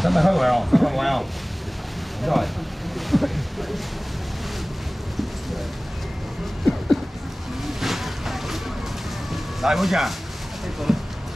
三百块哦，三百块哦。对。来，吴强。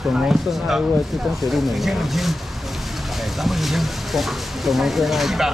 总台正开位是东铁路门。五千五千。哎，三百零七。总台现那一百。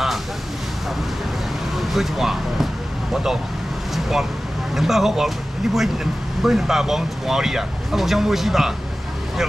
啊。几多啊？我懂。一百，两百好百，你买两买两百一包好已啊。啊，我想买四百。对。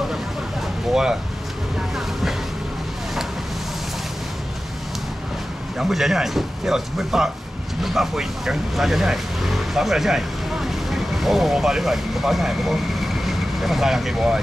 chẳng biết bữa này Thế rồi 93 93 bụi Chẳng giá giá thế này Giá bữa này thế này ô ồ bà đấy rồi Cái bán này của con Cái mặt này là kỳ bùa này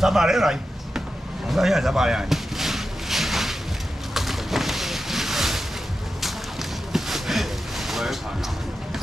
sao bà đấy rồi sao thế này giá bà này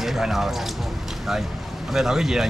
呢台哪？嚟？我哋睇下啲嘢嚟。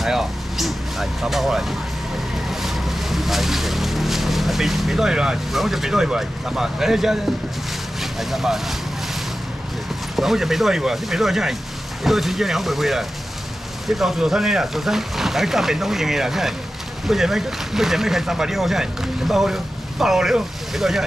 睇哦，系，打包號嚟。嚟，佢俾俾多啲啦，兩分俾多啲佢。三百，幾多？三百。兩分俾多啲佢你俾多啲先嚟，呢多錢先嚟好貴貴啦。你交早餐咧啦，早餐，攤大餅都用嘅啦，先嚟。要一蚊，要一蚊開三百二號先嚟。包號了，包號了，幾多先嚟？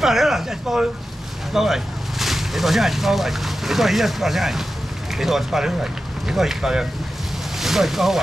包嚟啦，一包，包嚟。你多先来？几多来？几多一先来？几多几多来？几多一来？几多一来？几多来？几多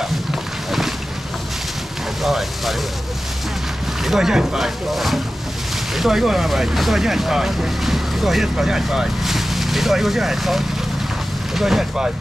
来？几多先来？几多来？几多一个人来？几多先来？几多一先来？几多一个人来？几多先来？几多一个人来？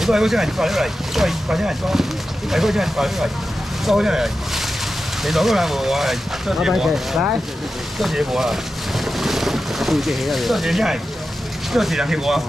几多先来？几多一个人来？几多先来？几多一个人来？几多来？来，做结果坐是上来，坐起上去我，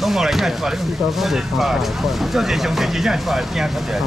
弄过来些出来，坐上天上去出来，惊死！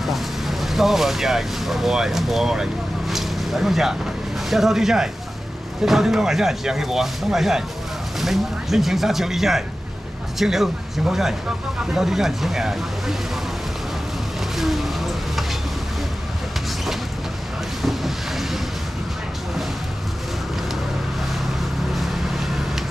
坐下来，我来，来弄些，再拖吊上来，再拖吊弄来是上去我，弄来些，先先请啥上礼上来，请了请好再来，拖吊上来请哎。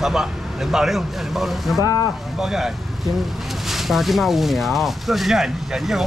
两包，两包了，两包了。两包，两包下来。今，加今五秒，这是进来，两斤两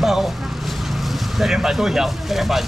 包哦。两百多条，这两百。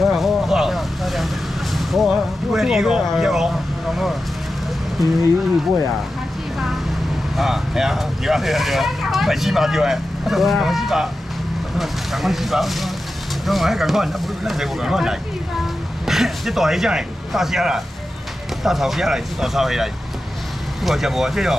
哇，好，好。好啊。有二斤多啊，好，啊。嗯，有二啊。啊，系啊，二十八条，二十八。八八对啊。八十八。百八八。总共二百，那不是那谁？我两百八。这多大虾啦。大草寄来，大草寄来，我话真无话，这个，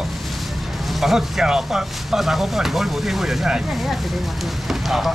把好一只百百大块、百二块你无退回来，真系。阿伯，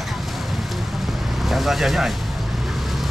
现在即个真系，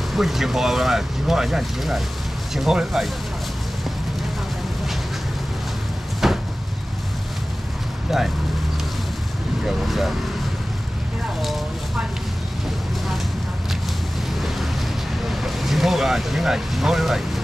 几多钱块？几多？几多？几多？几多？几多？几多？几多？我多？几多？我多？几多？几多？几多？几多？几多？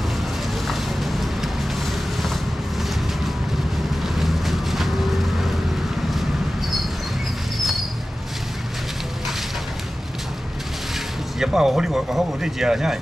一百五，我啲外外口冇得食啊！真係，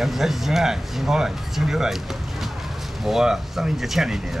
有才係二千啊，二千五嚟，千六嚟，冇啊！生意就請人嚟啊，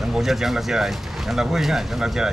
上五十隻客車嚟，上六百隻，上六百隻嚟，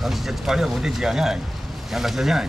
當時就快啲冇得食啊！真上六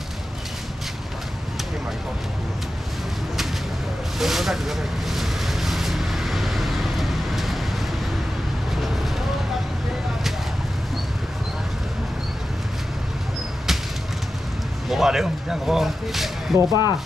十隻。五八，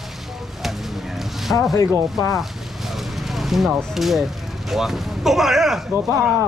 他是我爸。金老师诶，我啊，五八呀，五八，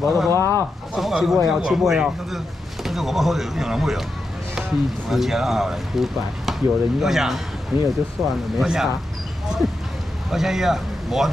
五我八，七百哦，七百哦，七七五百，有人要，没有就算了，没事。二千一啊，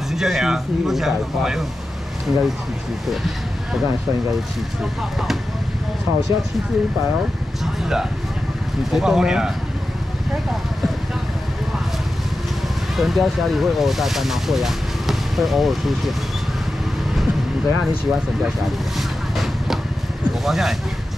七七五百八，应该是七七对，我刚才算应该是七七，炒虾七七五百哦，七七的。你觉得呢？神雕侠侣会偶尔带班吗？会啊，会偶尔出现。你等下你喜欢神雕侠侣？我发现，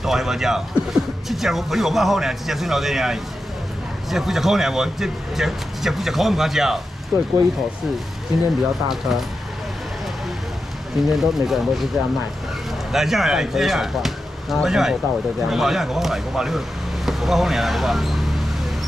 大黑我教。七只我，不是我怕好呢，七只算老对只呢，我这七七只敢对，龟头是今天比较大颗，今天都每个人都是这样卖。来下，来一下，从头到尾都这样。五毛我五毛五毛六。我怕红脸了，我，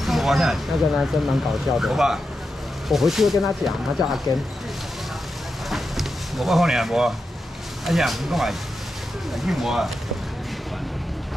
怎我发现那个男生蛮搞笑的。我怕，我回去会跟他讲，他叫阿根。我怕红脸啊！我，阿杰，你干嘛去？你摸啊？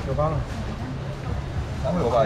下班了？还会我怕？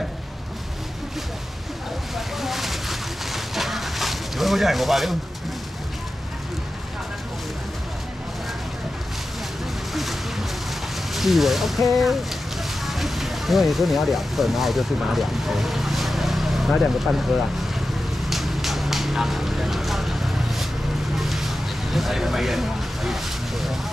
怎么会这样？我怕了。结尾 OK。因为你说你要两份，然后我就去拿两颗，拿两个半颗啦。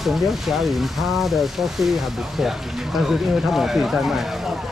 总镖侠云，他的收视率还不错，但是因为他们自己在卖，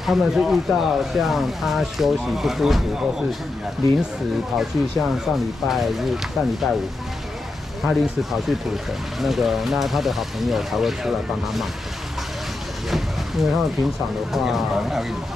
他们是遇到像他休息不舒服，或是临时跑去像上礼拜日、上礼拜五，他临时跑去煮城那个那他的好朋友才会出来帮他卖。因为他们平常的话，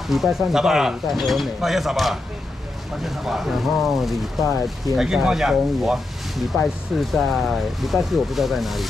礼拜三礼拜五在河美，发现十啊，然后礼拜天在中午，礼拜四在，礼拜四我不知道在哪里，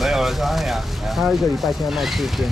没有了，是安阳。有一个礼拜天要卖四天，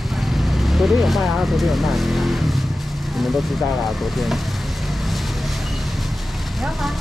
昨天有卖啊，昨天有卖，你们都知道啦，昨天。你要吗？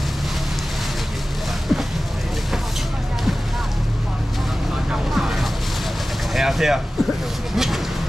哎呀，天啊！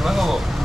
来个。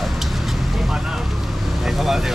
哎，怎么了？对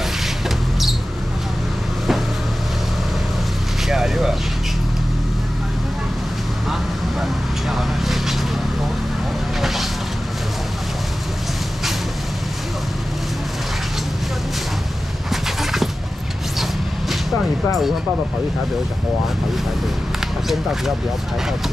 上礼拜五和爸爸跑去台北，我想哇，跑去台北，他先到底要不要拍？到底……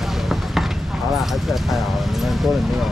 好了，还是拍好了，你看多了没有？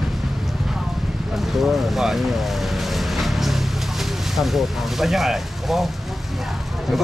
很多了，没有。三锅汤，九百三海，九包嘛，九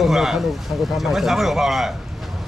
百三包荷包来，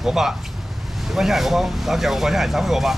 我爸。九百三海五包，老叫我百三海三包荷包，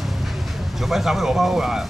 九百三包荷包啊，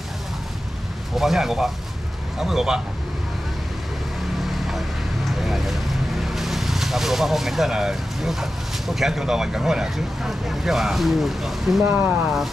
我包三海五包，三包荷包好面的啊，都抢订单还更快呢，就，这样啊。嗯，行吧。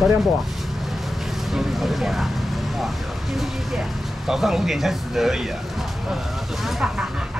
搞两包。今天啊，啊，今天。早上五点开始的而已啊！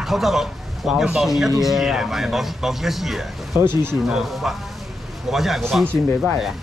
偷走老老老老多死的嘛，保保些死的，保时捷呐！我包，我包真系我包。保时捷歹啊，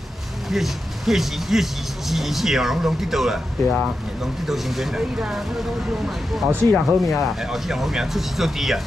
越越时越时是越时，拢拢得到啦。对啊，拢得到成群的。可以啦，多多做嘛。保时捷好名啦，保时捷好名，出事做弟啊！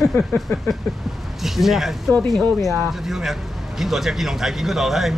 呵 呵 做弟好名啊！做弟好名，几多只金融台，几多台，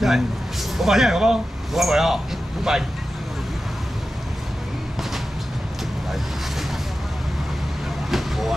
真系我包真系我包，我拜拜哦，拜拜。一早。兆。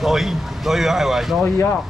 多少？多爱玩。外？多少？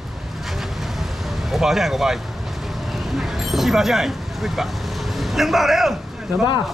五百兆五百？四百兆？五百？两百零？什么？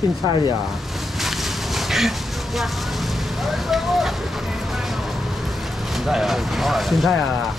千兆的青菜么青菜啊？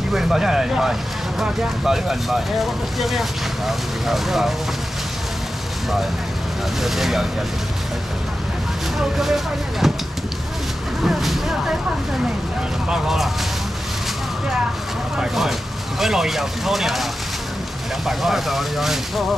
几万兆？兆还是八斤，八斤，八斤。我做煎面。好，你好，你好。八斤，啊，两煎饺啊，我这边卖两。没有没有再换再卖。啊，两百块啦。对啊。两百块。一块肉要多少啊？两百块。多少啊？你卖。啊？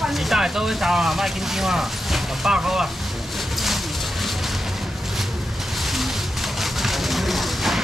卖斤张啊，两百块啊。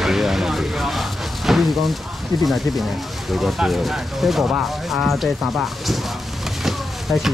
讲，这边啊，这边的？这个是这个五百，啊，这三百，这是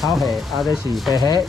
炒蟹，啊，这是白蟹。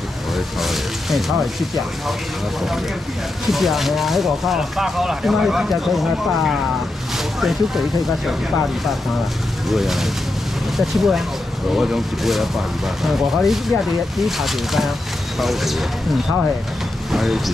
不炒黑。哎，炒黑七折。七折，系啊，那个高，起码你七折可以买八，八九百可买上八二八三啦。不会啊。才七百啊？呃，我想至少要八二八。呃，我讲你一下就只差几块啊？炒黑嗯，炒黑。啊，是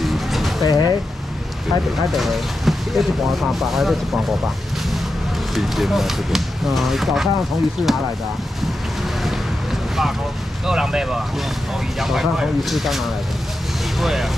白黑。太肥太肥这一只半三百，还是只半五百？四嗯，早上从鱼市拿来的啊？百块够人卖不？红两百块。早上红鱼刚来的？啊。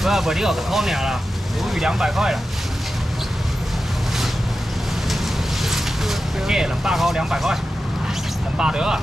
不要不，你五块尔啦，鲈鱼两百块啦。耶，两百块两百块，两百多啊？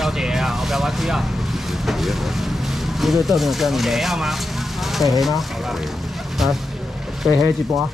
小姐啊，要不要需要？这个多少钱？你要吗？可以吗？来，白黑几把？百。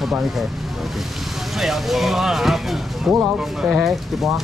我帮你赔。太老白黑几把？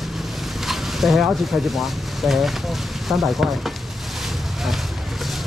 白黑好几赔几把？白黑三百块。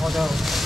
我就。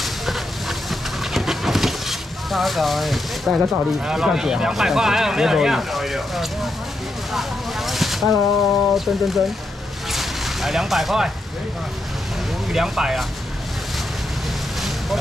哎，带个扫地，不赚啊。两百块，没有了。Hello，来两百块。两百啊。ba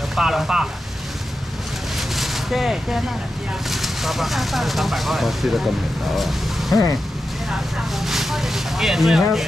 đồng ba đồng ba chê chê này ba ba ba ba có gì là cầm đó nhìn hết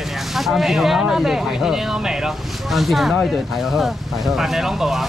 ăn thì nó nói để thải hơn ăn thì nó để thải hơn thải hơn bạn này long bảo à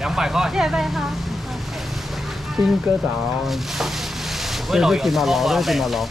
đóng bài coi tinh dạ, cơ tạo cái gì mà lỏ cái gì mà lỏ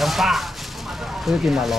đóng ba cái gì mà lỏ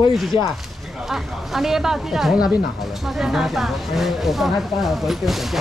我一姐交。啊，啊，你也不要从那边拿好了。好，三百。嗯，我刚才刚好回去等价。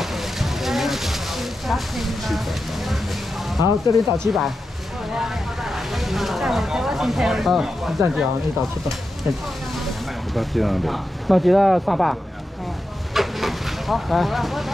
好，这边找七百。嗯，这样子啊，你找七百。我了了好，来，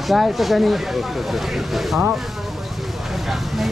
来，这给你。好。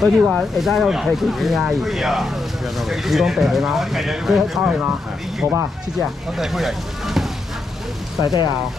我听讲，现在要赔几千而已。你龙北回吗？鱼还超的嘛。好吧，谢姐，摆姐啊。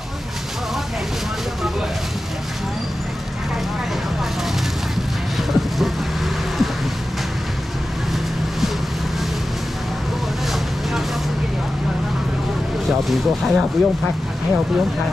小平说：“还呀，不用拍，还呀，不用拍，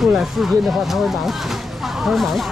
不然四天的话，他会忙死。”好忙死！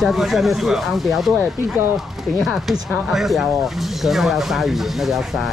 下次下面是安镖，对，毕哥，等下你敲安镖哦，那个要杀鱼，那个要杀。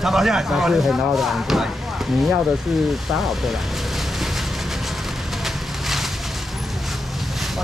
他好像还是很好的行情，你要的是杀好的啦。了。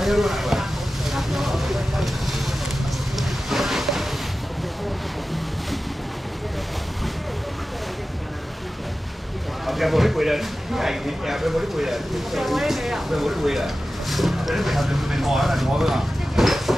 了。了。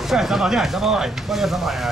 真系走埋先，走埋，今日走埋啊！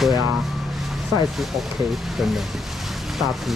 对啊，size OK，真的大只。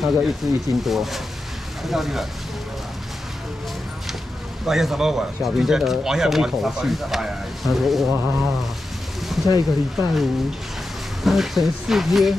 那个一只一斤多。放下十八万，小平真的松一口气。他说：“哇，在一个礼拜五，他整四天，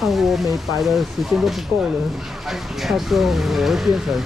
看我美白的时间都不够了。”他说：“我会变成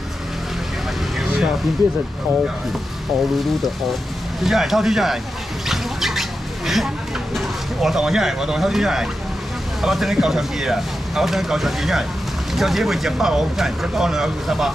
小平，变成凹凸凹噜噜的凹。”跳下来，跳跳下来，往下，往下，往下跳下来。阿爸等你搞上去了，阿爸等你搞上去下来，小姐会减八毫米，减八毫米，二十八，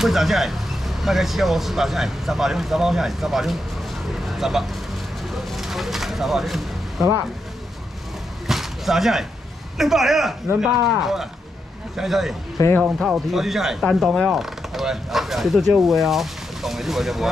会长下来。大概需要我十八千，十八六，十八块钱，十八六，十八，十八两，十八，三十，两百两，两百，两百，平房透来，单栋的哦，这都少有的哦，单栋的就我这多，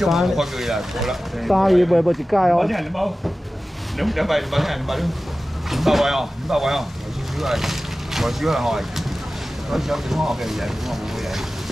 三，三一八八几块哦，两百两，两百两，两百两，两百两，两百块哦，两百块哦，我少要，我主要会，我主要会，我主要会，我主要会，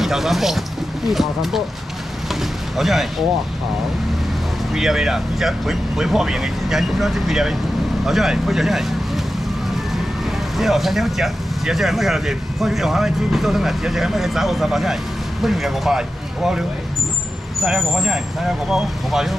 一头三破，一头三破，好像哎，哇，好，亏了没啦？比较没没破面的，人讲这亏了没？好像哎，亏了真系。你好，今天一只一只系乜嘢路线？广州银行呢只比特币啊？一只系乜嘢早五十八真系？五百六，五百六，三百五百真系，三百五百，五百六，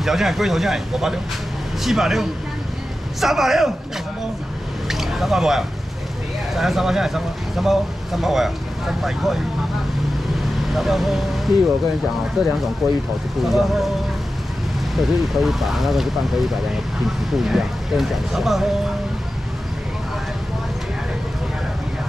一条真系，龟头真系，五百六，四百六，三百六，三百块啊？三三百真系，三三包，三百块啊？三百第一我跟你讲哦，这两种锅芋头是不一样的，这是一颗一百，那个是半颗一百，两个品质不一样。两百块。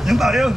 两百六。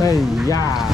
哎呀！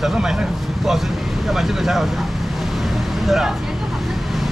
早上买那个不好吃，要买这个才好吃。真的啊？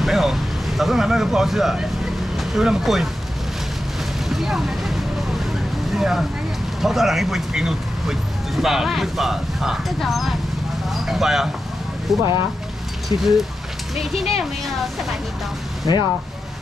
没有，早上买那个不好吃啊，又那么贵。不要。好多人一杯一瓶杯五百啊，五百啊。其实你今天有没有四百一刀？没有。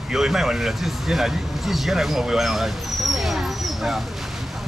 有卖完了，这时间来，你你几时来跟我玩完了。没有。对啊。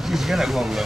几时来跟我玩？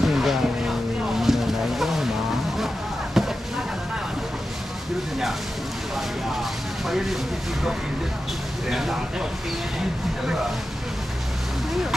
现在来一什么？就这样。啊。你有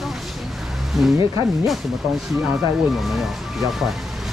东西？你看，你要什么东西，然后再问有没有，比较快，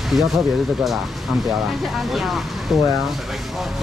比较特别是这个啦，安标啦。是安标啊？对啊。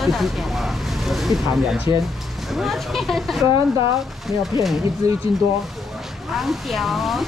真的？一盘两千。真的？没有骗你，一只一斤多。安标。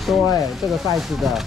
对，这个 size 的。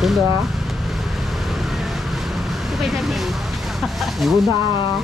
真的啊？就被正品。你问他啊。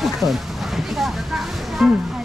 不可能。嗯。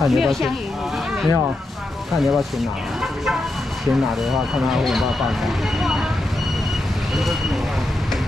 看你要不要？没有，看你要不要选哪？选哪的话，看他会不会帮我办一下。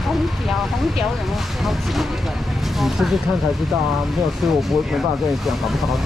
红雕，红雕的哦，好吃你试试看才知道啊，没有吃我不会没办法跟你讲好不好吃。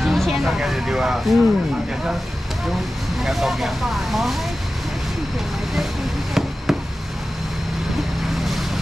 新鲜的。嗯。嗯。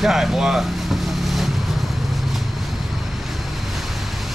再来一个。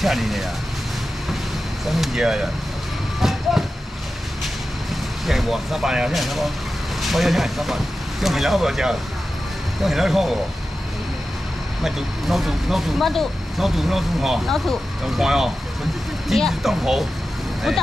家里呢啊，省心些了。你爱锅，你爱拌料，你爱什么？我也爱拌，搅用现在不好用现在好哦。麦煮，老煮，老煮，老煮，老煮，老煮，老老煮，老煮，老煮，老煮，老煮，老煮，老煮，老煮，老煮，老煮，老煮，老煮，煮，老煮，老煮，老煮，煮，老煮，老煮，老煮，老煮，煮，老煮，老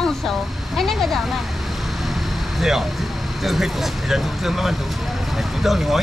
煮，老煮，那煮，老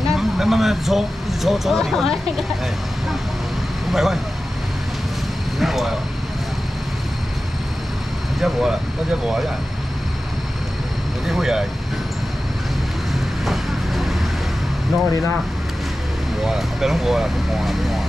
煮，老煮，五百块，你叫我，你叫我啦，我叫我呀，我这不会。no 呢我啦，能我啦，一万，一万。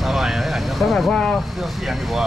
三百呀，三百块哦，只要四样给我，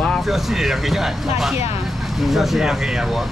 啊，只要四样给只哎，两万，只要四样给样我，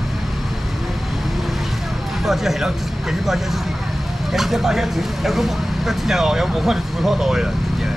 我这海捞几只，我是。来，这大箱子，有放那真正哦，有无可能出错道的啦？真正，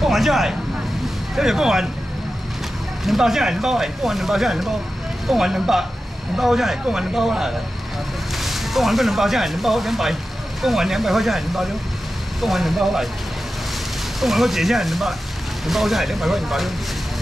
放完下来，这就放完，能包下来，能包下来，放完能包下来，能包，放完能包，能包下来，放完能包下来了。放完不能包下来，能包两百，放完两百块钱能包掉，放完能包下来，放完我放一下能包，能包下来两百块能包掉，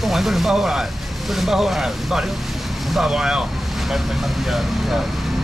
放完不能包下来，不能包下来，能包掉，能包完哦。没没能有没有。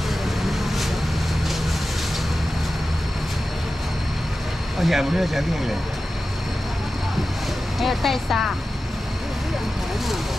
没有钱弄的，没有带沙，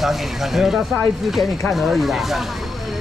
沙给你看，没有，他杀一只给你看而已啦。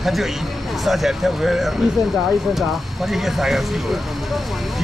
看这个一杀起来，跳不跳？一分炸，一分炸。他就越杀越厉害，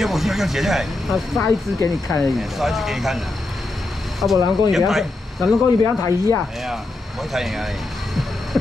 要不就用下来。他杀一只给你看而已，杀一只给你看的。啊，不然公讲你要，讲，公侬讲你别讲太医啊。哎呀，不会踩医啊。哈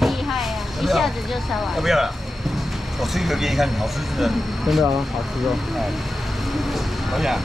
很厉害啊，一下子就杀完。要不要了？我吃一个给你看，好吃不？真的，好吃哦。好呀，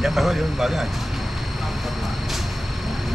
两百块钱一包，两百，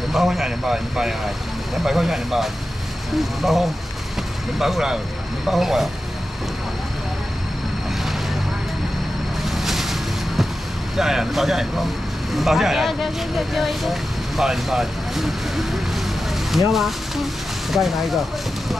两百块钱一包，两百块钱一包，两包，两百块两包够不？够呀，够呀，够，够呀。两两两两，给我一个。来，来。你要吗？嗯。我帮你拿一个。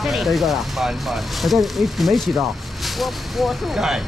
这里。这一个啦。来，来。大哥，你没起到。我，我是。来。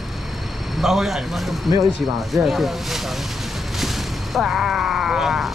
没有一起吧，这样是。啊！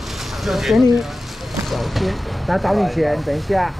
给你，先找你钱，等下。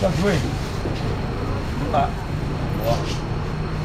两百。五百。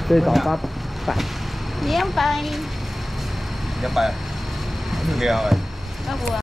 对，找八百。两百。两百。没有。八百。